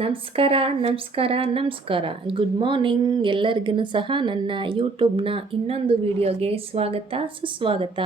ನಮಸ್ಕಾರ ನಮಸ್ಕಾರ ನಮಸ್ಕಾರ. ಗುಡ್ ಮಾರ್ನಿಂಗ್ ಎಲ್ಲರಿಗೂ ಸಹ ನನ್ನ ಯೂಟ್ಯೂಬ್ನ ಇನ್ನೊಂದು ವಿಡಿಯೋಗೆ ಸ್ವಾಗತ, ಸುಸ್ವಾಗತ.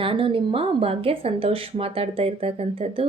ನಾನು ನಿಮ್ಮ ಭಾಗ್ಯ ಸಂತೋಷ್ ಮಾತಾಡ್ತಾ ಇರ್ತಕ್ಕಂಥದ್ದು.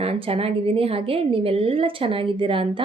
ನಾನು ಚೆನ್ನಾಗಿದ್ದೀನಿ. ಹಾಗೆ ನೀವೆಲ್ಲ ಚೆನ್ನಾಗಿದ್ದೀರಾ ಅಂತ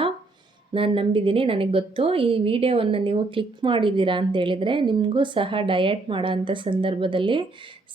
ನಾನು ನಂಬಿದ್ದೀನಿ, ನನಗೆ ಗೊತ್ತು. ಈ ವಿಡಿಯೋವನ್ನು ನೀವು ಕ್ಲಿಕ್ ಮಾಡಿದ್ದೀರಾ ಅಂತ ಹೇಳಿದರೆ ನಿಮಗೂ ಸಹ ಡಯಟ್ ಮಾಡೋ ಅಂಥ ಸಂದರ್ಭದಲ್ಲಿ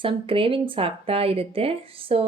ಸಮ್ ಕ್ರೇವಿಂಗ್ಸ್ ಆಗ್ತಾ ಇರುತ್ತೆ. ಸೊ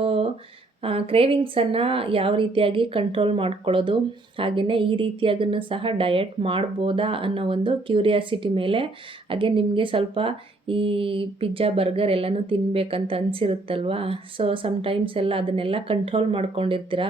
ಕ್ರೇವಿಂಗ್ಸನ್ನು ಯಾವ ರೀತಿಯಾಗಿ ಕಂಟ್ರೋಲ್ ಮಾಡ್ಕೊಳ್ಳೋದು? ಹಾಗೆಯೇ ಈ ರೀತಿಯಾಗನ್ನು ಸಹ ಡಯಟ್ ಮಾಡ್ಬೋದಾ ಅನ್ನೋ ಒಂದು ಕ್ಯೂರಿಯಾಸಿಟಿ ಮೇಲೆ ಹಾಗೆ ನಿಮಗೆ ಸ್ವಲ್ಪ ಈ ಪಿಜ್ಜಾ ಬರ್ಗರ್ ಎಲ್ಲನೂ ತಿನ್ನಬೇಕಂತ ಅನಿಸಿರುತ್ತಲ್ವಾ? ಸೊ ಸಮ್ಟೈಮ್ಸ್ ಎಲ್ಲ ಅದನ್ನೆಲ್ಲ ಕಂಟ್ರೋಲ್ ಮಾಡ್ಕೊಂಡಿರ್ತೀರ?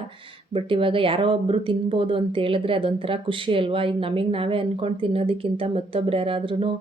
ಬಟ್ ಇವಾಗ ಯಾರೋ ಒಬ್ಬರು ತಿನ್ಬೋದು ಅಂತ ಹೇಳಿದ್ರೆ ಅದೊಂಥರ ಖುಷಿ ಅಲ್ವಾ? ಈಗ ನಮಗೆ ನಾವೇ ಅಂದ್ಕೊಂಡು ತಿನ್ನೋದಕ್ಕಿಂತ ಮತ್ತೊಬ್ರು ಯಾರಾದ್ರೂ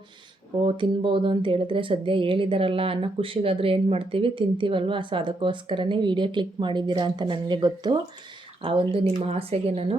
ಓ, ತಿನ್ಬೋದು ಅಂತ ಹೇಳಿದ್ರೆ ಸದ್ಯ ಹೇಳಿದಾರಲ್ಲ, ಅನ್ನೋ ಖುಷಿಗಾದರೂ ಏನು ಮಾಡ್ತೀವಿ? ತಿಂತೀವಲ್ವ? ಸೊ, ಅದಕ್ಕೋಸ್ಕರನೇ ವಿಡಿಯೋ ಕ್ಲಿಕ್ ಮಾಡಿದ್ದೀರಾ ಅಂತ ನನಗೆ ಗೊತ್ತು. ಆ ಒಂದು ನಿಮ್ಮ ಆಸೆಗೆ ನಾನು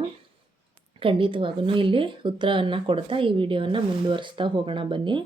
ಖಂಡಿತವಾಗೂ ಇಲ್ಲಿ ಉತ್ತರವನ್ನು ಕೊಡ್ತಾ ಈ ವಿಡಿಯೋವನ್ನು ಮುಂದುವರಿಸ್ತಾ ಹೋಗೋಣ ಬನ್ನಿ.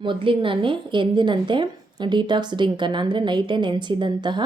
ಮೊದಲಿಗೆ ನಾನು ಎಂದಿನಂತೆ ಡಿಟಾಕ್ಸ್ ಡ್ರಿಂಕನ್ನು, ಅಂದರೆ ನೈಟೇ ನೆನೆಸಿದಂತಹ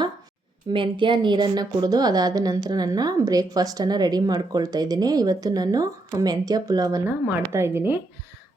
ಮೆಂತ್ಯ ನೀರನ್ನು ಕುಡಿದು ಅದಾದ ನಂತರ ನನ್ನ ಬ್ರೇಕ್ಫಾಸ್ಟನ್ನು ರೆಡಿ ಮಾಡ್ಕೊಳ್ತಾ ಇದ್ದೀನಿ. ಇವತ್ತು ನಾನು ಮೆಂತ್ಯ ಪುಲಾವನ್ನು ಮಾಡ್ತಾ ಇದ್ದೀನಿ.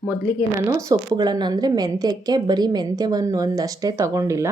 ಮೊದಲಿಗೆ ನಾನು ಸೊಪ್ಪುಗಳನ್ನು ಅಂದರೆ ಮೆಂತ್ಯಕ್ಕೆ, ಬರೀ ಮೆಂತ್ಯವನ್ನು ಒಂದಷ್ಟೇ ತಗೊಂಡಿಲ್ಲ.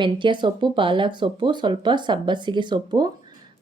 ಮೆಂತ್ಯ ಸೊಪ್ಪು, ಪಾಲಕ್ ಸೊಪ್ಪು, ಸ್ವಲ್ಪ ಸಬ್ಬಸಿಗೆ ಸೊಪ್ಪು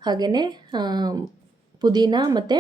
ಹಾಗೆಯೇ ಪುದೀನ ಮತ್ತು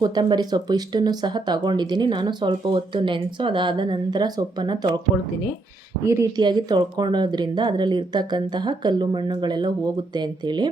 ಕೊತ್ತಂಬರಿ ಸೊಪ್ಪು ಇಷ್ಟನ್ನು ಸಹ ತಗೊಂಡಿದ್ದೀನಿ. ನಾನು ಸ್ವಲ್ಪ ಹೊತ್ತು ನೆನೆಸು, ಅದಾದ ನಂತರ ಸೊಪ್ಪನ್ನು ತೊಳ್ಕೊಳ್ತೀನಿ. ಈ ರೀತಿಯಾಗಿ ತೊಳ್ಕೊಳ್ಳೋದ್ರಿಂದ ಅದರಲ್ಲಿ ಇರ್ತಕ್ಕಂತಹ ಕಲ್ಲು ಮಣ್ಣುಗಳೆಲ್ಲ ಹೋಗುತ್ತೆ ಅಂಥೇಳಿ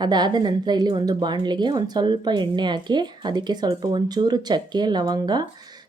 ಅದಾದ ನಂತರ ಇಲ್ಲಿ ಒಂದು ಬಾಣಲಿಗೆ ಒಂದು ಸ್ವಲ್ಪ ಎಣ್ಣೆ ಹಾಕಿ, ಅದಕ್ಕೆ ಸ್ವಲ್ಪ ಒಂಚೂರು ಚಕ್ಕೆ, ಲವಂಗ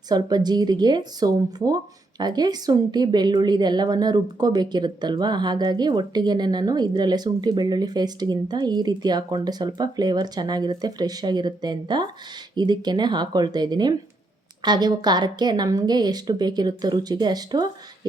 ಸ್ವಲ್ಪ ಜೀರಿಗೆ, ಸೋಂಪು, ಹಾಗೆ ಶುಂಠಿ, ಬೆಳ್ಳುಳ್ಳಿ ಇದೆಲ್ಲವನ್ನು ರುಬ್ಕೋಬೇಕಿರುತ್ತಲ್ವ? ಹಾಗಾಗಿ ಒಟ್ಟಿಗೆ ನಾನು ಇದರಲ್ಲೇ ಶುಂಠಿ, ಬೆಳ್ಳುಳ್ಳಿ ಫೇಸ್ಟ್ಗಿಂತ ಈ ರೀತಿ ಹಾಕ್ಕೊಂಡ್ರೆ ಸ್ವಲ್ಪ ಫ್ಲೇವರ್ ಚೆನ್ನಾಗಿರುತ್ತೆ ಫ್ರೆಶ್ ಆಗಿರುತ್ತೆ ಅಂತ ಇದಕ್ಕೇ ಹಾಕ್ಕೊಳ್ತಾ ಇದ್ದೀನಿ. ಹಾಗೆ ಖಾರಕ್ಕೆ ನಮಗೆ ಎಷ್ಟು ಬೇಕಿರುತ್ತೋ ರುಚಿಗೆ ಅಷ್ಟು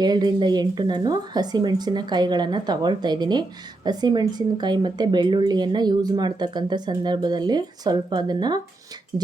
ಏಳರಿಂದ ಎಂಟು ನಾನು ಹಸಿಮೆಣಸಿನಕಾಯಿಗಳನ್ನು ತಗೊಳ್ತಾ ಇದ್ದೀನಿ. ಹಸಿಮೆಣಸಿನಕಾಯಿ ಮತ್ತು ಬೆಳ್ಳುಳ್ಳಿಯನ್ನು ಯೂಸ್ ಮಾಡ್ತಕ್ಕಂಥ ಸಂದರ್ಭದಲ್ಲಿ ಸ್ವಲ್ಪ ಅದನ್ನು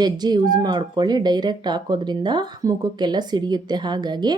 ಜಜ್ಜಿ ಯೂಸ್ ಮಾಡ್ಕೊಳ್ಳಿ. ಡೈರೆಕ್ಟ್ ಹಾಕೋದ್ರಿಂದ ಮುಖಕ್ಕೆಲ್ಲ ಸಿಡಿಯುತ್ತೆ. ಹಾಗಾಗಿ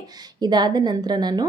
ಇದಾದ ನಂತರ ನಾನು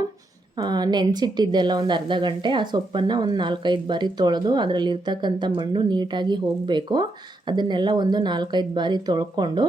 ನೆನೆಸಿಟ್ಟಿದ್ದೆಲ್ಲ ಒಂದು ಅರ್ಧ ಗಂಟೆ ಆ ಸೊಪ್ಪನ್ನು ಒಂದು ನಾಲ್ಕೈದು ಬಾರಿ ತೊಳೆದು ಅದರಲ್ಲಿರ್ತಕ್ಕಂಥ ಮಣ್ಣು ನೀಟಾಗಿ ಹೋಗಬೇಕು. ಅದನ್ನೆಲ್ಲ ಒಂದು ನಾಲ್ಕೈದು ಬಾರಿ ತೊಳ್ಕೊಂಡು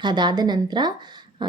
ಅದಾದ ನಂತರ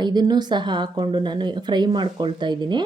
ಇದನ್ನು ಸಹ ಹಾಕ್ಕೊಂಡು ನಾನು ಫ್ರೈ ಮಾಡ್ಕೊಳ್ತಾ ಇದ್ದೀನಿ.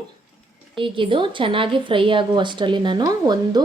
ಈಗಿದು ಚೆನ್ನಾಗಿ ಫ್ರೈ ಆಗುವಷ್ಟರಲ್ಲಿ ನಾನು ಒಂದು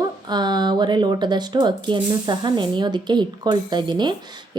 ಒರೆ ಲೋಟದಷ್ಟು ಅಕ್ಕಿಯನ್ನು ಸಹ ನೆನೆಯೋದಕ್ಕೆ ಇಟ್ಕೊಳ್ತಾ ಇದ್ದೀನಿ.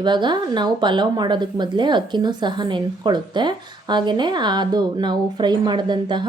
ಇವಾಗ ನಾವು ಪಲಾವ್ ಮಾಡೋದಕ್ಕೆ ಮೊದಲೇ ಅಕ್ಕಿನೂ ಸಹ ನೆನ್ಕೊಳ್ಳುತ್ತೆ ಹಾಗೆಯೇ ಅದು ನಾವು ಫ್ರೈ ಮಾಡಿದಂತಹ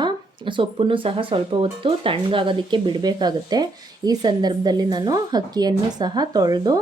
ಸೊಪ್ಪನ್ನು ಸಹ ಸ್ವಲ್ಪ ಹೊತ್ತು ತಣ್ಣಗಾಗೋದಕ್ಕೆ ಬಿಡಬೇಕಾಗುತ್ತೆ. ಈ ಸಂದರ್ಭದಲ್ಲಿ ನಾನು ಅಕ್ಕಿಯನ್ನು ಸಹ ತೊಳೆದು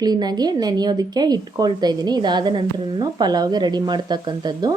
ಕ್ಲೀನಾಗಿ ನೆನೆಯೋದಕ್ಕೆ ಇಟ್ಕೊಳ್ತಾ ಇದ್ದೀನಿ. ಇದಾದ ನಂತರ ಪಲಾವ್ಗೆ ರೆಡಿ ಮಾಡ್ತಕ್ಕಂಥದ್ದು.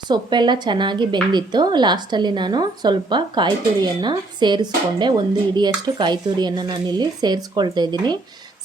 ಸೊಪ್ಪೆಲ್ಲ ಚೆನ್ನಾಗಿ ಬೆಂದಿತ್ತು. ಲಾಸ್ಟಲ್ಲಿ ನಾನು ಸ್ವಲ್ಪ ಕಾಯಿ ತುರಿಯನ್ನು ಸೇರಿಸ್ಕೊಂಡೆ. ಒಂದು ಇಡಿಯಷ್ಟು ಕಾಯಿ ತುರಿಯನ್ನು ನಾನಿಲ್ಲಿ ಸೇರಿಸ್ಕೊಳ್ತಾ ಇದ್ದೀನಿ.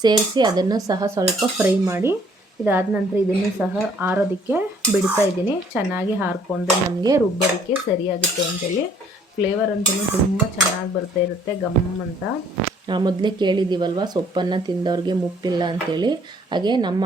ಸೇರಿಸಿ ಅದನ್ನು ಸಹ ಸ್ವಲ್ಪ ಫ್ರೈ ಮಾಡಿ ಇದಾದ ನಂತರ ಇದನ್ನು ಸಹ ಆರೋದಕ್ಕೆ ಬಿಡ್ತಾ ಇದ್ದೀನಿ. ಚೆನ್ನಾಗಿ ಹಾರಿಕೊಂಡ್ರೆ ನಮಗೆ ರುಬ್ಬೋದಕ್ಕೆ ಸರಿಯಾಗುತ್ತೆ ಅಂತೇಳಿ. ಫ್ಲೇವರ್ ಅಂತೂ ತುಂಬ ಚೆನ್ನಾಗಿ ಬರ್ತಾ ಇರುತ್ತೆ. ಗಮ್ ಅಂತ. ಮೊದಲೇ ಕೇಳಿದ್ದೀವಲ್ವ ಸೊಪ್ಪನ್ನು ತಿಂದವ್ರಿಗೆ ಮುಪ್ಪಿಲ್ಲ ಅಂಥೇಳಿ ಹಾಗೆ ನಮ್ಮ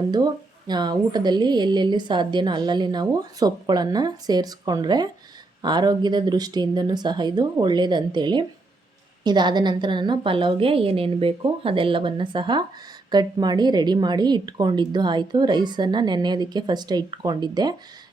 ಒಂದು ಊಟದಲ್ಲಿ ಎಲ್ಲೆಲ್ಲಿ ಸಾಧ್ಯನೋ ಅಲ್ಲಲ್ಲಿ ನಾವು ಸೊಪ್ಪುಗಳನ್ನು ಸೇರಿಸ್ಕೊಂಡ್ರೆ ಆರೋಗ್ಯದ ದೃಷ್ಟಿಯಿಂದನೂ ಸಹ ಇದು ಒಳ್ಳೆಯದಂತೇಳಿ ಇದಾದ ನಂತರ ನಾನು ಪಲಾವ್ಗೆ ಏನೇನು ಬೇಕು ಅದೆಲ್ಲವನ್ನು ಸಹ ಕಟ್ ಮಾಡಿ, ರೆಡಿ ಮಾಡಿ ಇಟ್ಕೊಂಡಿದ್ದು ಆಯಿತು. ರೈಸನ್ನು ನೆನೆಯೋದಕ್ಕೆ ಫಸ್ಟೇ ಇಟ್ಕೊಂಡಿದ್ದೆ.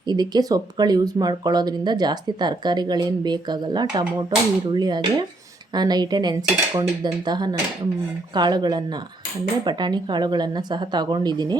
ಇದಕ್ಕೆ ಸೊಪ್ಪುಗಳು ಯೂಸ್ ಮಾಡ್ಕೊಳ್ಳೋದ್ರಿಂದ ಜಾಸ್ತಿ ತರಕಾರಿಗಳೇನು ಬೇಕಾಗಲ್ಲ. ಟೊಮೊಟೊ, ಈರುಳ್ಳಿ ಹಾಗೆ ನೈಟೇ ನೆನೆಸಿಟ್ಕೊಂಡಿದ್ದಂತಹ ನನ್ನ ಕಾಳುಗಳನ್ನು, ಅಂದರೆ ಬಟಾಣಿ ಕಾಳುಗಳನ್ನು ಸಹ ತಗೊಂಡಿದ್ದೀನಿ.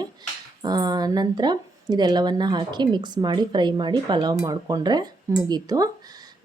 ನಂತರ ಇದೆಲ್ಲವನ್ನು ಹಾಕಿ ಮಿಕ್ಸ್ ಮಾಡಿ ಫ್ರೈ ಮಾಡಿ, ಪಲಾವ್ ಮಾಡಿಕೊಂಡ್ರೆ ಮುಗೀತು.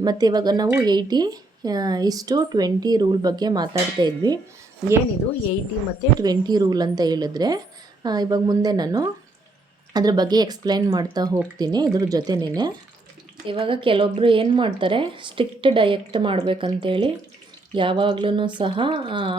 ಮತ್ತು ಇವಾಗ ನಾವು ಏಯ್ಟಿ ಇಷ್ಟು ಟ್ವೆಂಟಿ ರೂಲ್ ಬಗ್ಗೆ ಮಾತಾಡ್ತಾ ಇದ್ವಿ. ಏನಿದು? ಏಯ್ಟಿ ಮತ್ತು ಟ್ವೆಂಟಿ ರೂಲ್ ಅಂತ ಹೇಳಿದ್ರೆ ಇವಾಗ ಮುಂದೆ ನಾನು ಅದ್ರ ಬಗ್ಗೆ ಎಕ್ಸ್ಪ್ಲೈನ್ ಮಾಡ್ತಾ ಹೋಗ್ತೀನಿ ಇದ್ರ ಜೊತೆನೇ ಇವಾಗ ಕೆಲವೊಬ್ಬರು ಏನು ಮಾಡ್ತಾರೆ? ಸ್ಟ್ರಿಕ್ಟ್ ಡಯೆಕ್ಟ್ ಮಾಡಬೇಕಂತೇಳಿ ಯಾವಾಗ್ಲೂ ಸಹ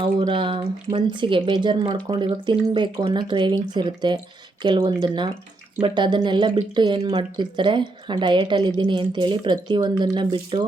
ಅವರ ಮನಸ್ಸಿಗೆ ಬೇಜಾರು ಮಾಡ್ಕೊಂಡು ಇವಾಗ ತಿನ್ನಬೇಕು ಅನ್ನೋ ಕ್ರೇವಿಂಗ್ಸ್ ಇರುತ್ತೆ ಕೆಲವೊಂದನ್ನು. ಬಟ್ ಅದನ್ನೆಲ್ಲ ಬಿಟ್ಟು ಏನು ಮಾಡ್ತಿರ್ತಾರೆ, ಆ ಡಯಟಲ್ಲಿದ್ದೀನಿ ಅಂತೇಳಿ ಪ್ರತಿಯೊಂದನ್ನು ಬಿಟ್ಟು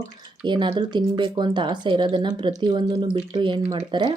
ಏನಾದರೂ ತಿನ್ನಬೇಕು ಅಂತ ಆಸೆ ಇರೋದನ್ನು ಪ್ರತಿಯೊಂದನ್ನು ಬಿಟ್ಟು ಏನು ಮಾಡ್ತಾರೆ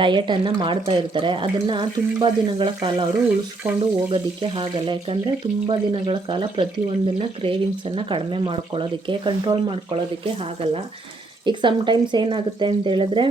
ಡಯಟನ್ನು ಮಾಡ್ತಾ ಇರ್ತಾರೆ. ಅದನ್ನು ತುಂಬ ದಿನಗಳ ಕಾಲ ಅವರು ಉಳಿಸ್ಕೊಂಡು ಹೋಗೋದಕ್ಕೆ ಆಗಲ್ಲ. ಯಾಕಂದರೆ ತುಂಬ ದಿನಗಳ ಕಾಲ ಪ್ರತಿಯೊಂದನ್ನು ಕ್ರೇವಿಂಗ್ಸನ್ನು ಕಡಿಮೆ ಮಾಡ್ಕೊಳ್ಳೋದಕ್ಕೆ ಕಂಟ್ರೋಲ್ ಮಾಡ್ಕೊಳ್ಳೋದಕ್ಕೆ ಆಗಲ್ಲ. ಈಗ ಸಮ್ಟೈಮ್ಸ್ ಏನಾಗುತ್ತೆ ಅಂತ ಹೇಳಿದ್ರೆ,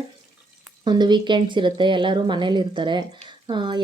ಒಂದು ವೀಕೆಂಡ್ಸ್ ಇರುತ್ತೆ, ಎಲ್ಲರೂ ಮನೇಲಿರ್ತಾರೆ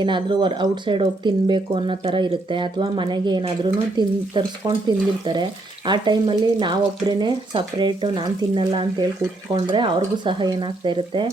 ಏನಾದರೂ ವರ್ ಔಟ್ಸೈಡ್ ಹೋಗಿ ತಿನ್ನಬೇಕು ಅನ್ನೋ ಥರ ಇರುತ್ತೆ. ಅಥವಾ ಮನೆಗೆ ಏನಾದ್ರೂ ತಿನ್, ತರಿಸ್ಕೊಂಡು ತಿಂದಿರ್ತಾರೆ. ಆ ಟೈಮಲ್ಲಿ ನಾವೊಬ್ಬರೇ ಸಪ್ರೇಟು ನಾನು ತಿನ್ನಲ್ಲ ಅಂತೇಳಿ ಕೂತ್ಕೊಂಡ್ರೆ ಅವ್ರಿಗೂ ಸಹ ಏನಾಗ್ತಾ ಇರುತ್ತೆ.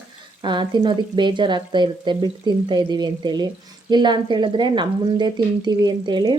ತಿನ್ನೋದಕ್ಕೆ ಬೇಜಾರಾಗ್ತಾ ಇರುತ್ತೆ. ಬಿಟ್ಟು ತಿಂತಾ ಇದ್ದೀವಿ ಅಂತೇಳಿ. ಇಲ್ಲ ಅಂತೇಳಿದ್ರೆ ನಮ್ಮ ಮುಂದೆ ತಿಂತೀವಿ ಅಂತೇಳಿ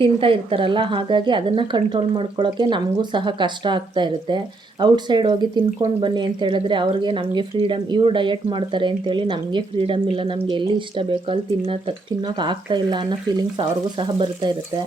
ತಿಂತಾ ಇರ್ತಾರಲ್ಲ, ಹಾಗಾಗಿ ಅದನ್ನು ಕಂಟ್ರೋಲ್ ಮಾಡ್ಕೊಳ್ಳೋಕ್ಕೆ ನಮಗೂ ಸಹ ಕಷ್ಟ ಆಗ್ತಾ ಇರುತ್ತೆ. ಔಟ್ಸೈಡ್ ಹೋಗಿ ತಿನ್ಕೊಂಡು ಬನ್ನಿ ಅಂತ ಹೇಳಿದ್ರೆ ಅವ್ರಿಗೆ ನಮಗೆ ಫ್ರೀಡಮ್ ಇವ್ರು ಡಯಟ್ ಮಾಡ್ತಾರೆ ಅಂತೇಳಿ ನಮಗೆ ಫ್ರೀಡಮ್ ಇಲ್ಲ. ನಮಗೆ ಎಲ್ಲಿ ಇಷ್ಟ ಬೇಕೋ ಅಲ್ಲಿ ತಿನ್ನೋ, ತಿನ್ನೋಕೆ ಆಗ್ತಾ ಇಲ್ಲ ಅನ್ನೋ ಫೀಲಿಂಗ್ಸ್ ಅವ್ರಿಗೂ ಸಹ ಬರ್ತಾ ಇರುತ್ತೆ.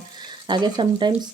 ಹಾಗೆ ಸಮ್ಟೈಮ್ಸ್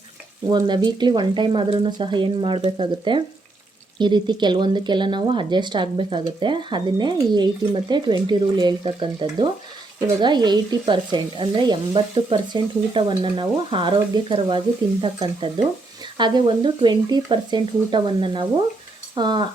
ಒಂದು ವೀಕ್ಲಿ ಒನ್ ಟೈಮ್ ಆದ್ರೂ ಸಹ ಏನು ಮಾಡಬೇಕಾಗುತ್ತೆ, ಈ ರೀತಿ ಕೆಲವೊಂದಕ್ಕೆಲ್ಲ ನಾವು ಅಡ್ಜಸ್ಟ್ ಆಗಬೇಕಾಗುತ್ತೆ. ಅದನ್ನೇ ಈ ಏಯ್ಟಿ ಮತ್ತು ಟ್ವೆಂಟಿ ರೂಲ್ ಹೇಳ್ತಕ್ಕಂಥದ್ದು. ಇವಾಗ ಏಯ್ಟಿ ಪರ್ಸೆಂಟ್ ಅಂದರೆ ಎಂಬತ್ತು ಪರ್ಸೆಂಟ್ ಊಟವನ್ನು ನಾವು ಆರೋಗ್ಯಕರವಾಗಿ ತಿಂತಕ್ಕಂಥದ್ದು. ಹಾಗೆ ಒಂದು ಟ್ವೆಂಟಿ ಪರ್ಸೆಂಟ್ ಊಟವನ್ನು ನಾವು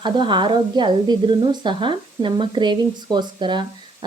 ಅದು ಆರೋಗ್ಯ ಅಲ್ದಿದ್ರೂ ಸಹ ನಮ್ಮ ಕ್ರೇವಿಂಗ್ಸ್ಗೋಸ್ಕರ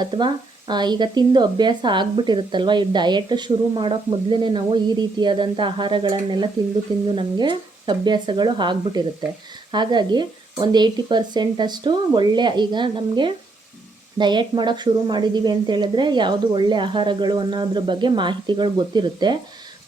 ಅಥವಾ ಈಗ ತಿಂದು ಅಭ್ಯಾಸ ಆಗ್ಬಿಟ್ಟಿರುತ್ತಲ್ವ, ಈ ಡಯಟ್ ಶುರು ಮಾಡೋಕ್ಕೆ ಮೊದಲೇ ನಾವು ಈ ರೀತಿಯಾದಂಥ ಆಹಾರಗಳನ್ನೆಲ್ಲ ತಿಂದು ತಿಂದು ನಮಗೆ ಅಭ್ಯಾಸಗಳು ಆಗ್ಬಿಟ್ಟಿರುತ್ತೆ. ಹಾಗಾಗಿ ಒಂದು ಏಯ್ಟಿ ಪರ್ಸೆಂಟಷ್ಟು ಒಳ್ಳೆಯ ಈಗ ನಮಗೆ ಡಯಟ್ ಮಾಡೋಕ್ಕೆ ಶುರು ಮಾಡಿದ್ದೀವಿ ಅಂತ ಹೇಳಿದ್ರೆ ಯಾವುದು ಒಳ್ಳೆ ಆಹಾರಗಳು ಅನ್ನೋದ್ರ ಬಗ್ಗೆ ಮಾಹಿತಿಗಳು ಗೊತ್ತಿರುತ್ತೆ.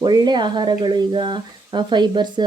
ಒಳ್ಳೆ ಆಹಾರಗಳು ಈಗ ಫೈಬರ್ಸ್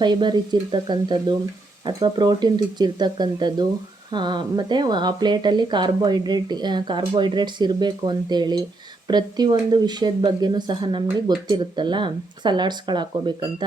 ಫೈಬರ್ ರಿಚ್ ಇರ್ತಕ್ಕಂಥದ್ದು ಅಥವಾ ಪ್ರೋಟೀನ್ ರಿಚ್ ಇರ್ತಕ್ಕಂಥದ್ದು ಮತ್ತು ಆ ಪ್ಲೇಟಲ್ಲಿ ಕಾರ್ಬೋಹೈಡ್ರೇಟ್ ಕಾರ್ಬೋಹೈಡ್ರೇಟ್ಸ್ ಇರಬೇಕು ಅಂತೇಳಿ ಪ್ರತಿಯೊಂದು ವಿಷಯದ ಬಗ್ಗೆನೂ ಸಹ ನಮಗೆ ಗೊತ್ತಿರುತ್ತಲ್ಲ, ಸಲಾಡ್ಸ್ಗಳು ಹಾಕ್ಕೋಬೇಕಂತ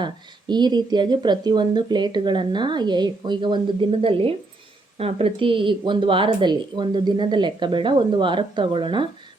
ಈ ರೀತಿಯಾಗಿ ಪ್ರತಿಯೊಂದು ಪ್ಲೇಟ್ಗಳನ್ನು ಈಗ ಒಂದು ದಿನದಲ್ಲಿ ಪ್ರತಿ ಒಂದು ವಾರದಲ್ಲಿ, ಒಂದು ದಿನದ ಲೆಕ್ಕ ಬೇಡ, ಒಂದು ವಾರಕ್ಕೆ ತಗೊಳ್ಳೋಣ.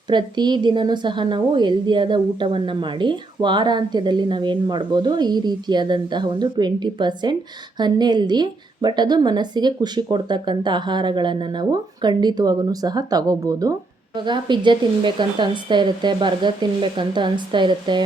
ಪ್ರತಿ ದಿನವೂ ಸಹ ನಾವು ಎಲ್ದಿಯಾದ ಊಟವನ್ನು ಮಾಡಿ, ವಾರಾಂತ್ಯದಲ್ಲಿ ನಾವೇನು ಮಾಡ್ಬೋದು, ಈ ರೀತಿಯಾದಂತಹ ಒಂದು ಟ್ವೆಂಟಿ ಪರ್ಸೆಂಟ್ ಅನ್ಹೆಲ್ದಿ ಬಟ್ ಅದು ಮನಸ್ಸಿಗೆ ಖುಷಿ ಕೊಡ್ತಕ್ಕಂಥ ಆಹಾರಗಳನ್ನು ನಾವು ಖಂಡಿತವಾಗೂ ಸಹ ತಗೋಬೋದು. ಇವಾಗ ಪಿಜ್ಜಾ ತಿನ್ನಬೇಕಂತ ಅನಿಸ್ತಾ ಇರುತ್ತೆ ಬರ್ಗರ್ ತಿನ್ನಬೇಕಂತ ಅನಿಸ್ತಾ ಇರುತ್ತೆ,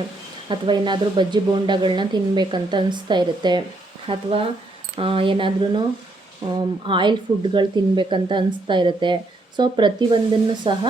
ಅಥವಾ ಏನಾದರೂ ಬಜ್ಜಿ ಬೋಂಡಗಳನ್ನ ತಿನ್ನಬೇಕಂತ ಅನಿಸ್ತಾ ಇರುತ್ತೆ, ಅಥವಾ ಏನಾದ್ರೂ ಆಯಿಲ್ ಫುಡ್ಗಳು ತಿನ್ನಬೇಕಂತ ಅನಿಸ್ತಾ ಇರುತ್ತೆ. ಸೊ, ಪ್ರತಿಯೊಂದನ್ನು ಸಹ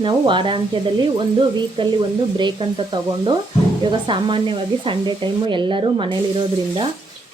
ನಾವು ವಾರಾಂತ್ಯದಲ್ಲಿ ಒಂದು ವೀಕಲ್ಲಿ ಒಂದು ಬ್ರೇಕ್ ಅಂತ ತಗೊಂಡು, ಇವಾಗ ಸಾಮಾನ್ಯವಾಗಿ ಸಂಡೇ ಟೈಮು ಎಲ್ಲರೂ ಮನೇಲಿರೋದ್ರಿಂದ,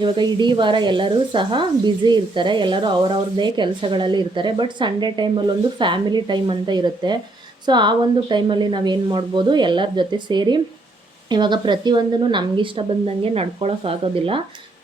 ಇವಾಗ ಇಡೀ ವಾರ ಎಲ್ಲರೂ ಸಹ ಬ್ಯುಸಿ ಇರ್ತಾರೆ. ಎಲ್ಲರೂ ಅವ್ರವ್ರದ್ದೇ ಕೆಲಸಗಳಲ್ಲಿ ಇರ್ತಾರೆ. ಬಟ್ ಸಂಡೇ ಟೈಮಲ್ಲಿ ಒಂದು ಫ್ಯಾಮಿಲಿ ಟೈಮ್ ಅಂತ ಇರುತ್ತೆ. ಸೊ, ಆ ಒಂದು ಟೈಮಲ್ಲಿ ನಾವೇನು ಮಾಡ್ಬೋದು, ಎಲ್ಲರ ಜೊತೆ ಸೇರಿ ಇವಾಗ ಪ್ರತಿಯೊಂದನ್ನು ನಮಗಿಷ್ಟ ಬಂದಂಗೆ ನಡ್ಕೊಳಕ್ಕಾಗೋದಿಲ್ಲ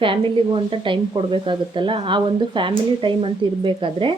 ಫ್ಯಾಮಿಲಿಗೂ ಅಂತ ಟೈಮ್ ಕೊಡಬೇಕಾಗುತ್ತಲ್ಲ, ಆ ಒಂದು ಫ್ಯಾಮಿಲಿ ಟೈಮ್ ಅಂತ ಇರಬೇಕಾದ್ರೆ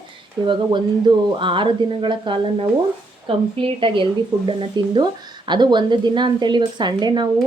ಇವಾಗ ಒಂದು ಆರು ದಿನಗಳ ಕಾಲ ನಾವು ಕಂಪ್ಲೀಟಾಗಿ ಎಲ್ದಿ ಫುಡ್ಡನ್ನು ತಿಂದು, ಅದು ಒಂದು ದಿನ ಅಂತೇಳಿ ಇವಾಗ ಸಂಡೇ ನಾವು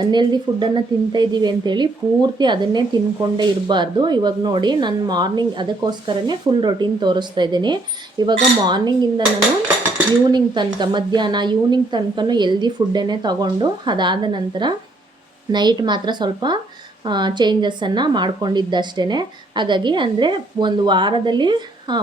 ಅನ್ಎಲ್ದಿ ಫುಡ್ಡನ್ನು ತಿಂತಾ ಇದ್ದೀವಿ ಅಂತೇಳಿ ಪೂರ್ತಿ ಅದನ್ನೇ ತಿನ್ಕೊಂಡೇ ಇರಬಾರ್ದು. ಇವಾಗ ನೋಡಿ ನಾನು ಮಾರ್ನಿಂಗ್ ಅದಕ್ಕೋಸ್ಕರನೇ ಫುಲ್ ರೊಟೀನ್ ತೋರಿಸ್ತಾ ಇದ್ದೀನಿ. ಇವಾಗ ಮಾರ್ನಿಂಗಿಂದ ನಾನು ಈವ್ನಿಂಗ್ ತನಕ, ಮಧ್ಯಾಹ್ನ ಈವ್ನಿಂಗ್ ತನಕನೂ ಎಲ್ದಿ ಫುಡ್ಡನ್ನೇ ತಗೊಂಡು ಅದಾದ ನಂತರ ನೈಟ್ ಮಾತ್ರ ಸ್ವಲ್ಪ ಚೇಂಜಸ್ಸನ್ನು ಮಾಡ್ಕೊಂಡಿದ್ದಷ್ಟೇ ಹಾಗಾಗಿ ಅಂದರೆ ಒಂದು ವಾರದಲ್ಲಿ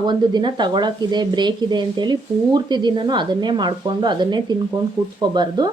ಒಂದು ದಿನ ತಗೊಳಕ್ಕಿದೆ ಬ್ರೇಕ್ ಇದೆ ಅಂತೇಳಿ ಪೂರ್ತಿ ದಿನವೂ ಅದನ್ನೇ ಮಾಡಿಕೊಂಡು ಅದನ್ನೇ ತಿನ್ಕೊಂಡು ಕೂತ್ಕೋಬಾರ್ದು.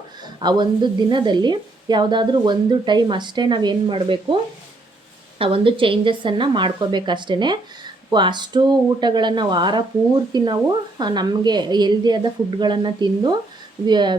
ಆ ಒಂದು ದಿನದಲ್ಲಿ ಯಾವುದಾದ್ರೂ ಒಂದು ಟೈಮ್ ಅಷ್ಟೇ ನಾವೇನು ಮಾಡಬೇಕು? ಆ ಒಂದು ಚೇಂಜಸ್ಸನ್ನು ಮಾಡ್ಕೋಬೇಕಷ್ಟೇ ಅಷ್ಟು ಊಟಗಳನ್ನು ವಾರ ಪೂರ್ತಿ ನಾವು ನಮಗೆ ಎಲ್ದಿಯಾದ ಫುಡ್ಗಳನ್ನು ತಿಂದು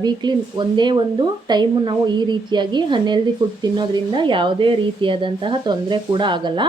ವೀಕ್ಲಿ ಒಂದೇ ಒಂದು ಟೈಮು ನಾವು ಈ ರೀತಿಯಾಗಿ ಅನ್ಹೆಲ್ದಿ ಫುಡ್ ತಿನ್ನೋದ್ರಿಂದ ಯಾವುದೇ ರೀತಿಯಾದಂತಹ ತೊಂದರೆ ಕೂಡ ಆಗಲ್ಲ.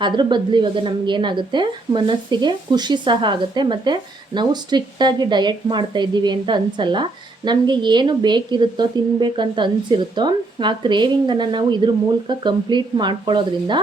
ಅದ್ರ ಬದಲು ಇವಾಗ ನಮಗೇನಾಗುತ್ತೆ ಮನಸ್ಸಿಗೆ ಖುಷಿ ಸಹ ಆಗುತ್ತೆ. ಮತ್ತು ನಾವು ಸ್ಟ್ರಿಕ್ಟಾಗಿ ಡಯಟ್ ಮಾಡ್ತಾ ಇದ್ದೀವಿ ಅಂತ ಅನಿಸಲ್ಲ. ನಮಗೆ ಏನು ಬೇಕಿರುತ್ತೋ ತಿನ್ನಬೇಕಂತ ಅನಿಸಿರುತ್ತೋ, ಆ ಕ್ರೇವಿಂಗನ್ನು ನಾವು ಇದ್ರ ಮೂಲಕ ಕಂಪ್ಲೀಟ್ ಮಾಡ್ಕೊಳ್ಳೋದ್ರಿಂದ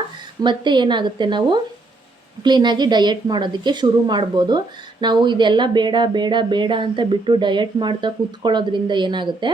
ಮತ್ತೆ ಏನಾಗುತ್ತೆ ನಾವು ಕ್ಲೀನಾಗಿ ಡಯಟ್ ಮಾಡೋದಕ್ಕೆ ಶುರು ಮಾಡ್ಬೋದು. ನಾವು ಇದೆಲ್ಲ ಬೇಡ ಬೇಡ ಬೇಡ ಅಂತ ಬಿಟ್ಟು ಡಯಟ್ ಮಾಡ್ತಾ ಕೂತ್ಕೊಳ್ಳೋದ್ರಿಂದ ಏನಾಗುತ್ತೆ?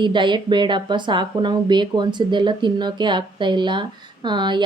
ಈ ಡಯಟ್ ಬೇಡಪ್ಪ, ಸಾಕು, ನಮಗೆ ಬೇಕು ಅನಿಸಿದ್ದೆಲ್ಲ ತಿನ್ನೋಕ್ಕೆ ಆಗ್ತಾಯಿಲ್ಲ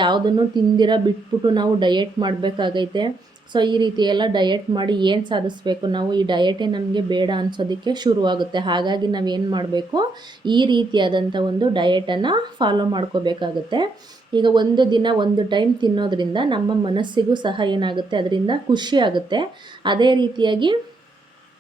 ಯಾವುದನ್ನು ತಿಂದಿರ ಬಿಟ್ಬಿಟ್ಟು ನಾವು ಡಯಟ್ ಮಾಡಬೇಕಾಗೈತೆ. ಸೊ ಈ ರೀತಿ ಎಲ್ಲ ಡಯೆಟ್ ಮಾಡಿ ಏನು ಸಾಧಿಸ್ಬೇಕು ನಾವು? ಈ ಡಯಟೇ ನಮಗೆ ಬೇಡ ಅನ್ಸೋದಕ್ಕೆ ಶುರುವಾಗುತ್ತೆ. ಹಾಗಾಗಿ ನಾವು ಏನು ಮಾಡಬೇಕು? ಈ ರೀತಿಯಾದಂಥ ಒಂದು ಡಯೆಟನ್ನು ಫಾಲೋ ಮಾಡ್ಕೋಬೇಕಾಗುತ್ತೆ. ಈಗ ಒಂದು ದಿನ ಒಂದು ಟೈಮ್ ತಿನ್ನೋದ್ರಿಂದ ನಮ್ಮ ಮನಸ್ಸಿಗೂ ಸಹ ಏನಾಗುತ್ತೆ? ಅದರಿಂದ ಖುಷಿ ಆಗುತ್ತೆ. ಅದೇ ರೀತಿಯಾಗಿ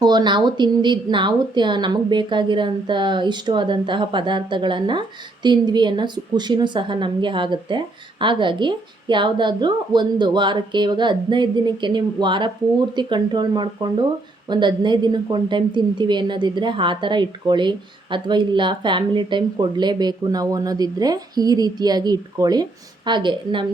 ಓ ನಾವು ತಿಂದಿದ್ದು ನಾವು ನಮಗೆ ಬೇಕಾಗಿರೋಂಥ ಇಷ್ಟವಾದಂತಹ ಪದಾರ್ಥಗಳನ್ನು ತಿಂದ್ವಿ ಅನ್ನೋ ಸು, ಖುಷಿನೂ ಸಹ ನಮಗೆ ಆಗುತ್ತೆ. ಹಾಗಾಗಿ ಯಾವುದಾದ್ರೂ ಒಂದು ವಾರಕ್ಕೆ, ಇವಾಗ ಹದಿನೈದು ದಿನಕ್ಕೆ ನಿಮ್ಮ ವಾರ ಪೂರ್ತಿ ಕಂಟ್ರೋಲ್ ಮಾಡಿಕೊಂಡು ಒಂದು ಹದಿನೈದು ದಿನಕ್ಕೆ ಒಂದು ಟೈಮ್ ತಿಂತೀವಿ ಅನ್ನೋದಿದ್ದರೆ ಆ ಥರ ಇಟ್ಕೊಳ್ಳಿ. ಅಥವಾ ಇಲ್ಲ ಫ್ಯಾಮಿಲಿ ಟೈಮ್ ಕೊಡಲೇಬೇಕು ನಾವು ಅನ್ನೋದಿದ್ದರೆ ಈ ರೀತಿಯಾಗಿ ಇಟ್ಕೊಳ್ಳಿ. ಹಾಗೆ ನಮ್ಮ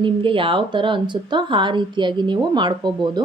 ನಿಮಗೆ ಯಾವ ಥರ ಅನಿಸುತ್ತೋ ಆ ರೀತಿಯಾಗಿ ನೀವು ಮಾಡ್ಕೋಬೋದು.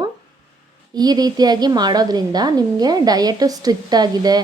ಈ ರೀತಿಯಾಗಿ ಮಾಡೋದ್ರಿಂದ ನಿಮಗೆ ಡಯಟು ಸ್ಟ್ರಿಕ್ಟ್ ಆಗಿದೆ.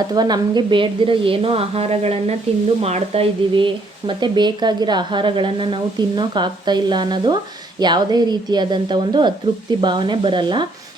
ಅಥವಾ ನಮಗೆ ಬೇಡದಿರೋ ಏನೋ ಆಹಾರಗಳನ್ನು ತಿಂದು ಮಾಡ್ತಾ ಇದ್ದೀವಿ. ಮತ್ತು ಬೇಕಾಗಿರೋ ಆಹಾರಗಳನ್ನು ನಾವು ತಿನ್ನೋಕ್ಕಾಗ್ತಾ ಇಲ್ಲ ಅನ್ನೋದು ಯಾವುದೇ ರೀತಿಯಾದಂಥ ಒಂದು ಅತೃಪ್ತಿ ಭಾವನೆ ಬರಲ್ಲ.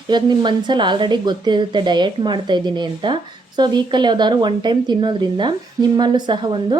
ಇವಾಗ ನಿಮ್ಮ ಮನಸ್ಸಲ್ಲಿ ಆಲ್ರೆಡಿ ಗೊತ್ತಿರುತ್ತೆ ಡಯಟ್ ಮಾಡ್ತಾ ಇದ್ದೀನಿ ಅಂತ. ಸೊ ವೀಕಲ್ಲಿ ಯಾವ್ದಾದ್ರು ಒನ್ ಟೈಮ್ ತಿನ್ನೋದ್ರಿಂದ ನಿಮ್ಮಲ್ಲೂ ಸಹ ಒಂದು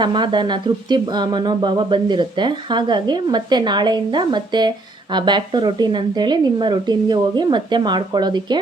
ಸಮಾಧಾನ, ತೃಪ್ತಿ ಮನೋಭಾವ ಬಂದಿರುತ್ತೆ. ಹಾಗಾಗಿ ಮತ್ತೆ ನಾಳೆಯಿಂದ ಮತ್ತೆ ಬ್ಯಾಕ್ ಟು ರೊಟೀನ್ ಅಂತೇಳಿ ನಿಮ್ಮ ರೊಟೀನ್ಗೆ ಹೋಗಿ ಮತ್ತೆ ಮಾಡ್ಕೊಳ್ಳೋದಕ್ಕೆ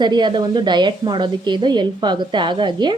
ಸರಿಯಾದ ಒಂದು ಡಯಟ್ ಮಾಡೋದಕ್ಕೆ ಇದು ಎಲ್ಪ್ ಆಗುತ್ತೆ. ಹಾಗಾಗಿ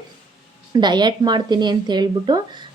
ಡಯಟ್ ಮಾಡ್ತೀನಿ ಅಂತ ಹೇಳ್ಬಿಟ್ಟು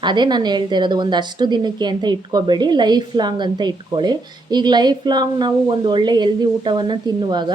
ಅದೇ ನಾನು ಹೇಳ್ತಾ ಇರೋದು, ಒಂದು ಅಷ್ಟು ದಿನಕ್ಕೆ ಅಂತ ಇಟ್ಕೋಬೇಡಿ ಲೈಫ್ ಲಾಂಗ್ ಅಂತ ಇಟ್ಕೊಳ್ಳಿ. ಈಗ ಲೈಫ್ ಲಾಂಗ್ ನಾವು ಒಂದು ಒಳ್ಳೆ ಎಲ್ದಿ ಊಟವನ್ನು ತಿನ್ನುವಾಗ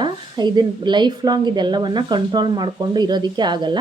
ಇದನ್ನ ಲೈಫ್ ಲಾಂಗ್ ಇದೆಲ್ಲವನ್ನು ಕಂಟ್ರೋಲ್ ಮಾಡಿಕೊಂಡು ಇರೋದಕ್ಕೆ ಆಗಲ್ಲ.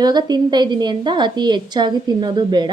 ಇವಾಗ ತಿಂತಾ ಇದ್ದೀನಿ ಅಂತ ಅತಿ ಹೆಚ್ಚಾಗಿ ತಿನ್ನೋದು ಬೇಡ.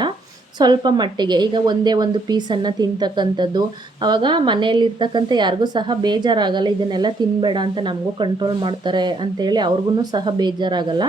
ಸ್ವಲ್ಪ ಮಟ್ಟಿಗೆ. ಈಗ ಒಂದೇ ಒಂದು ಪೀಸನ್ನು ತಿಂತಕ್ಕಂಥದ್ದು. ಆವಾಗ ಮನೆಯಲ್ಲಿರ್ತಕ್ಕಂಥ ಯಾರಿಗೂ ಸಹ ಬೇಜಾರಾಗಲ್ಲ, ಇದನ್ನೆಲ್ಲ ತಿನ್ನಬೇಡ ಅಂತ ನಮಗೂ ಕಂಟ್ರೋಲ್ ಮಾಡ್ತಾರೆ ಅಂತೇಳಿ ಅವ್ರಿಗೂ ಸಹ ಬೇಜಾರಾಗಲ್ಲ.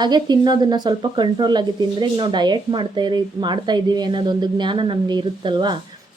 ಹಾಗೆ ತಿನ್ನೋದನ್ನು ಸ್ವಲ್ಪ ಕಂಟ್ರೋಲಾಗಿ ತಿಂದರೆ ಈಗ ನಾವು ಡಯಟ್ ಮಾಡ್ತಾ ಇರಿ, ಮಾಡ್ತಾ ಇದ್ದೀವಿ ಅನ್ನೋದೊಂದು ಜ್ಞಾನ ನಮಗೆ ಇರುತ್ತಲ್ವ?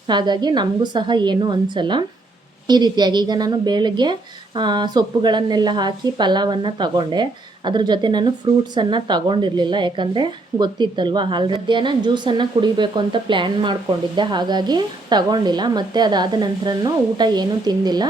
ಹಾಗಾಗಿ ನಮಗೂ ಸಹ ಏನೂ ಅನಿಸಲ್ಲ. ಈ ರೀತಿಯಾಗಿ ಈಗ ನಾನು ಬೆಳಗ್ಗೆ ಸೊಪ್ಪುಗಳನ್ನೆಲ್ಲ ಹಾಕಿ ಪಲಾವನ್ನು ತಗೊಂಡೆ. ಅದ್ರ ಜೊತೆ ನಾನು ಫ್ರೂಟ್ಸನ್ನು ತಗೊಂಡಿರಲಿಲ್ಲ. ಯಾಕಂದರೆ ಗೊತ್ತಿತ್ತಲ್ವ? ಹಾಲ್ ಮಧ್ಯಾಹ್ನ ಜ್ಯೂಸನ್ನು ಕುಡಿಬೇಕು ಅಂತ ಪ್ಲ್ಯಾನ್ ಮಾಡ್ಕೊಂಡಿದ್ದೆ. ಹಾಗಾಗಿ ತಗೊಂಡಿಲ್ಲ. ಮತ್ತು ಅದಾದ ನಂತರನೂ ಊಟ ಏನೂ ತಿಂದಿಲ್ಲ.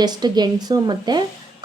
ಜಸ್ಟ್ ಗೆಣಸು ಮತ್ತು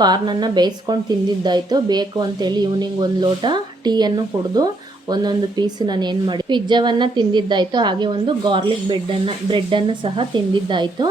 ಕಾರ್ನನ್ನು ಬೇಯಿಸ್ಕೊಂಡು ತಿಂದಿದ್ದಾಯಿತು. ಬೇಕು ಅಂತೇಳಿ ಈವ್ನಿಂಗ್ ಒಂದು ಲೋಟ ಟೀಯನ್ನು ಕುಡಿದು ಒಂದೊಂದು ಪೀಸ್ ನಾನು ಏನು ಮಾಡಿ ಪಿಜ್ಜಾವನ್ನು ತಿಂದಿದ್ದಾಯಿತು, ಹಾಗೆ ಒಂದು ಗಾರ್ಲಿಕ್ ಬ್ರೆಡ್ಡನ್ನು ಬ್ರೆಡ್ಡನ್ನು ಸಹ ತಿಂದಿದ್ದಾಯಿತು.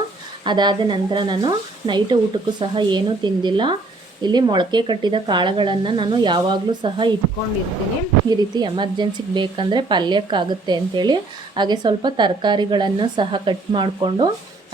ಅದಾದ ನಂತರ ನಾನು ನೈಟ್ ಊಟಕ್ಕೂ ಸಹ ಏನೂ ತಿಂದಿಲ್ಲ. ಇಲ್ಲಿ ಮೊಳಕೆ ಕಟ್ಟಿದ ಕಾಳುಗಳನ್ನು ನಾನು ಯಾವಾಗಲೂ ಸಹ ಇಟ್ಕೊಂಡಿರ್ತೀನಿ. ಈ ರೀತಿ ಎಮರ್ಜೆನ್ಸಿಗೆ ಬೇಕಂದರೆ ಪಲ್ಯಕ್ಕಾಗುತ್ತೆ ಅಂಥೇಳಿ ಹಾಗೆ ಸ್ವಲ್ಪ ತರಕಾರಿಗಳನ್ನು ಸಹ ಕಟ್ ಮಾಡಿಕೊಂಡು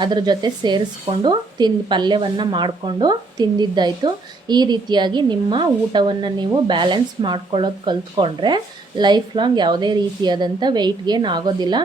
ಅದರ ಜೊತೆ ಸೇರಿಸ್ಕೊಂಡು ತಿಂದು ಪಲ್ಯವನ್ನು ಮಾಡಿಕೊಂಡು ತಿಂದಿದ್ದಾಯಿತು. ಈ ರೀತಿಯಾಗಿ ನಿಮ್ಮ ಊಟವನ್ನು ನೀವು ಬ್ಯಾಲೆನ್ಸ್ ಮಾಡ್ಕೊಳ್ಳೋದು ಕಲ್ತ್ಕೊಂಡ್ರೆ ಲೈಫ್ ಲಾಂಗ್ ಯಾವುದೇ ರೀತಿಯಾದಂಥ ವೆಯ್ಟ್ ಗೇನ್ ಆಗೋದಿಲ್ಲ.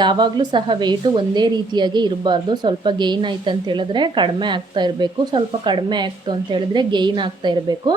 ಯಾವಾಗಲೂ ಸಹ ವೆಯ್ಟು ಒಂದೇ ರೀತಿಯಾಗಿ ಇರಬಾರ್ದು. ಸ್ವಲ್ಪ ಗೈನ್ ಆಯ್ತು ಅಂತ ಹೇಳಿದ್ರೆ ಕಡಿಮೆ ಆಗ್ತಾ ಇರಬೇಕು. ಸ್ವಲ್ಪ ಕಡಿಮೆ ಆಯಿತು ಅಂತ ಹೇಳಿದ್ರೆ ಗೇಯ್ನ್ ಆಗ್ತಾ ಇರಬೇಕು.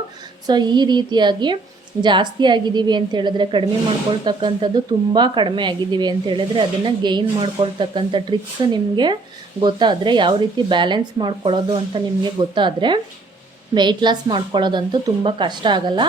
ಸೊ ಈ ರೀತಿಯಾಗಿ ಜಾಸ್ತಿ ಆಗಿದ್ದೀವಿ ಅಂತ ಹೇಳಿದ್ರೆ ಕಡಿಮೆ ಮಾಡ್ಕೊಳ್ತಕ್ಕಂಥದ್ದು ತುಂಬ ಕಡಿಮೆ ಆಗಿದ್ದೀವಿ ಅಂತ ಹೇಳಿದ್ರೆ ಅದನ್ನು ಗೇಯ್ನ್ ಮಾಡ್ಕೊಳ್ತಕ್ಕಂಥ ಟ್ರಿಕ್ಸ್ ನಿಮಗೆ ಗೊತ್ತಾದರೆ, ಯಾವ ರೀತಿ ಬ್ಯಾಲೆನ್ಸ್ ಮಾಡ್ಕೊಳ್ಳೋದು ಅಂತ ನಿಮಗೆ ಗೊತ್ತಾದರೆ ವೆಯ್ಟ್ ಲಾಸ್ ಮಾಡ್ಕೊಳ್ಳೋದಂತೂ ತುಂಬ ಕಷ್ಟ ಆಗಲ್ಲ.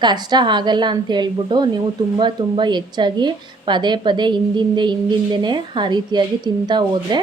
ಕಷ್ಟ ಆಗಲ್ಲ ಅಂತ ಹೇಳ್ಬಿಟ್ಟು ನೀವು ತುಂಬ ತುಂಬ ಹೆಚ್ಚಾಗಿ ಪದೇ ಪದೇ ಹಿಂದಿಂದೆ ಹಿಂದಿಂದೇ ಆ ರೀತಿಯಾಗಿ ತಿಂತಾ ಹೋದರೆ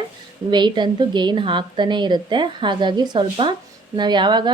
ವೆಯ್ಟ್ ಅಂತೂ ಗೇಯ್ನ್ ಆಗ್ತಾನೇ ಇರುತ್ತೆ. ಹಾಗಾಗಿ ಸ್ವಲ್ಪ ನಾವು ಯಾವಾಗ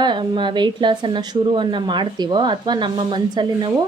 ವೆಯ್ಟ್ ಲಾಸನ್ನು ಶುರುವನ್ನು ಮಾಡ್ತೀವೋ ಅಥವಾ ನಮ್ಮ ಮನಸ್ಸಲ್ಲಿ ನಾವು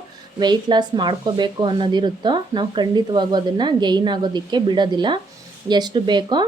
ವೆಯ್ಟ್ ಲಾಸ್ ಮಾಡ್ಕೋಬೇಕು ಅನ್ನೋದಿರುತ್ತೋ ನಾವು ಖಂಡಿತವಾಗೂ ಅದನ್ನು ಗೈನ್ ಆಗೋದಕ್ಕೆ ಬಿಡೋದಿಲ್ಲ. ಎಷ್ಟು ಬೇಕೋ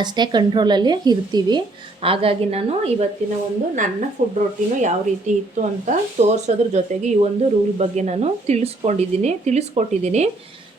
ಅಷ್ಟೇ ಕಂಟ್ರೋಲಲ್ಲಿ ಇರ್ತೀವಿ. ಹಾಗಾಗಿ ನಾನು ಇವತ್ತಿನ ಒಂದು ನನ್ನ ಫುಡ್ ರೊಟೀನು ಯಾವ ರೀತಿ ಇತ್ತು ಅಂತ ತೋರಿಸೋದ್ರ ಜೊತೆಗೆ ಈ ಒಂದು ರೂಲ್ ಬಗ್ಗೆ ನಾನು ತಿಳಿಸ್ಕೊಂಡಿದ್ದೀನಿ, ತಿಳಿಸ್ಕೊಟ್ಟಿದ್ದೀನಿ.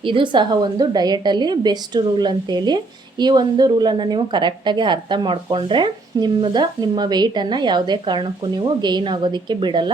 ಇದು ಸಹ ಒಂದು ಡಯೆಟಲ್ಲಿ ಬೆಸ್ಟ್ ರೂಲ್ ಅಂತೇಳಿ. ಈ ಒಂದು ರೂಲನ್ನು ನೀವು ಕರೆಕ್ಟಾಗಿ ಅರ್ಥ ಮಾಡಿಕೊಂಡ್ರೆ ನಿಮ್ಮದ ನಿಮ್ಮ ವೆಯ್ಟನ್ನು ಯಾವುದೇ ಕಾರಣಕ್ಕೂ ನೀವು ಗೇಯ್ನ್ ಆಗೋದಕ್ಕೆ ಬಿಡಲ್ಲ.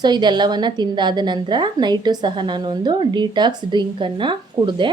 ಸೊ ಇದೆಲ್ಲವನ್ನು ತಿಂದಾದ ನಂತರ ನೈಟು ಸಹ ನಾನೊಂದು ಡಿಟಾಕ್ಸ್ ಡ್ರಿಂಕನ್ನು ಕುಡಿದೆ.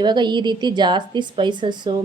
ಇವಾಗ ಈ ರೀತಿ ಜಾಸ್ತಿ ಸ್ಪೈಸಸ್ಸು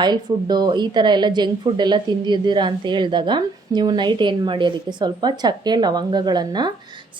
ಆಯಿಲ್ ಫುಡ್ಡು ಈ ಥರ ಎಲ್ಲ ಜಂಕ್ ಫುಡ್ ಎಲ್ಲ ತಿಂದಿದ್ದೀರಾ ಅಂತ ಹೇಳಿದಾಗ ನೀವು ನೈಟ್ ಏನು ಮಾಡಿ ಅದಕ್ಕೆ ಸ್ವಲ್ಪ ಚಕ್ಕೆ ಲವಂಗಗಳನ್ನು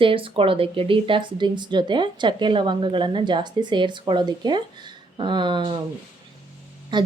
ಸೇರಿಸ್ಕೊಳ್ಳೋದಕ್ಕೆ ಡಿಟಾಕ್ಸ್ ಡ್ರಿಂಕ್ಸ್ ಜೊತೆ ಚಕ್ಕೆ ಲವಂಗಗಳನ್ನು ಜಾಸ್ತಿ ಸೇರಿಸ್ಕೊಳ್ಳೋದಕ್ಕೆ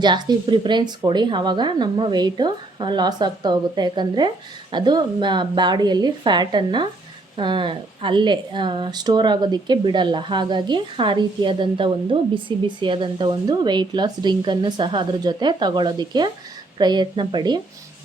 ಜಾಸ್ತಿ ಪ್ರಿಫರೆನ್ಸ್ ಕೊಡಿ. ಆವಾಗ ನಮ್ಮ ವೆಯ್ಟು ಲಾಸ್ ಆಗ್ತಾ ಹೋಗುತ್ತೆ. ಯಾಕಂದರೆ ಅದು ಬಾಡಿಯಲ್ಲಿ ಫ್ಯಾಟನ್ನು ಅಲ್ಲೇ ಸ್ಟೋರ್ ಆಗೋದಕ್ಕೆ ಬಿಡಲ್ಲ. ಹಾಗಾಗಿ ಆ ರೀತಿಯಾದಂಥ ಒಂದು ಬಿಸಿ ಬಿಸಿಯಾದಂಥ ಒಂದು ವೆಯ್ಟ್ ಲಾಸ್ ಡ್ರಿಂಕನ್ನು ಸಹ ಅದ್ರ ಜೊತೆ ತಗೊಳ್ಳೋದಕ್ಕೆ ಪ್ರಯತ್ನ ಪಡಿ.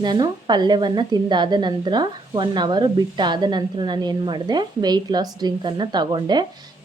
ನಾನು ಪಲ್ಯವನ್ನು ತಿಂದಾದ ನಂತರ ಒನ್ ಅವರು ಬಿಟ್ಟಾದ ನಂತರ ನಾನು ಏನು ಮಾಡಿದೆ? ವೆಯ್ಟ್ ಲಾಸ್ ಡ್ರಿಂಕನ್ನು ತಗೊಂಡೆ.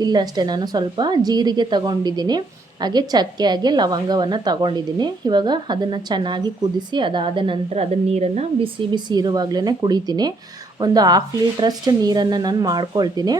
ಇಲ್ಲಷ್ಟೇ ನಾನು ಸ್ವಲ್ಪ ಜೀರಿಗೆ ತಗೊಂಡಿದ್ದೀನಿ. ಹಾಗೆ ಚಕ್ಕೆ ಹಾಗೆ ಲವಂಗವನ್ನು ತಗೊಂಡಿದ್ದೀನಿ. ಇವಾಗ ಅದನ್ನು ಚೆನ್ನಾಗಿ ಕುದಿಸಿ ಅದಾದ ನಂತರ ಅದನ್ನ ನೀರನ್ನು ಬಿಸಿ ಬಿಸಿ ಇರುವಾಗಲೇ ಕುಡಿತೀನಿ. ಒಂದು ಹಾಫ್ ಲೀಟ್ರಷ್ಟು ನೀರನ್ನು ನಾನು ಮಾಡ್ಕೊಳ್ತೀನಿ.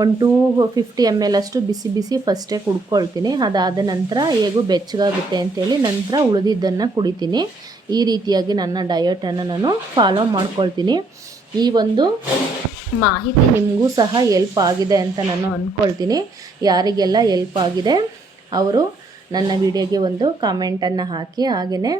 ಒಂದು ಟೂ ಫಿಫ್ಟಿ ಎಂ ಎಲ್ ಅಷ್ಟು ಬಿಸಿ ಬಿಸಿ ಫಸ್ಟೇ ಕುಡ್ಕೊಳ್ತೀನಿ. ಅದಾದ ನಂತರ ಹೇಗೂ ಬೆಚ್ಚಗಾಗುತ್ತೆ ಅಂತೇಳಿ ನಂತರ ಉಳಿದಿದ್ದನ್ನು ಕುಡಿತೀನಿ. ಈ ರೀತಿಯಾಗಿ ನನ್ನ ಡಯಟನ್ನು ನಾನು ಫಾಲೋ ಮಾಡ್ಕೊಳ್ತೀನಿ. ಈ ಒಂದು ಮಾಹಿತಿ ನಿಮಗೂ ಸಹ ಎಲ್ಪ್ ಆಗಿದೆ ಅಂತ ನಾನು ಅಂದ್ಕೊಳ್ತೀನಿ ಯಾರಿಗೆಲ್ಲ ಎಲ್ಪ್ ಆಗಿದೆ, ಅವರು ನನ್ನ ವಿಡಿಯೋಗೆ ಒಂದು ಕಾಮೆಂಟನ್ನು ಹಾಕಿ ಹಾಗೆಯೇ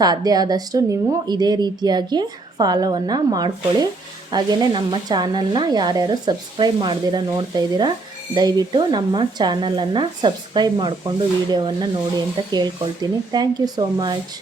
ಸಾಧ್ಯ ಆದಷ್ಟು ನೀವು ಇದೇ ರೀತಿಯಾಗಿ ಫಾಲೋವನ್ನು ಮಾಡ್ಕೊಳ್ಳಿ. ಹಾಗೆಯೇ ನಮ್ಮ ಚಾನಲ್ನ ಯಾರ್ಯಾರು ಸಬ್ಸ್ಕ್ರೈಬ್ ಮಾಡ್ದಿರ ನೋಡ್ತಾ ಇದ್ದೀರಾ, ದಯವಿಟ್ಟು ನಮ್ಮ ಚಾನಲನ್ನು ಸಬ್ಸ್ಕ್ರೈಬ್ ಮಾಡಿಕೊಂಡು ವಿಡಿಯೋವನ್ನು ನೋಡಿ ಅಂತ ಕೇಳ್ಕೊಳ್ತೀನಿ. Thank you so much.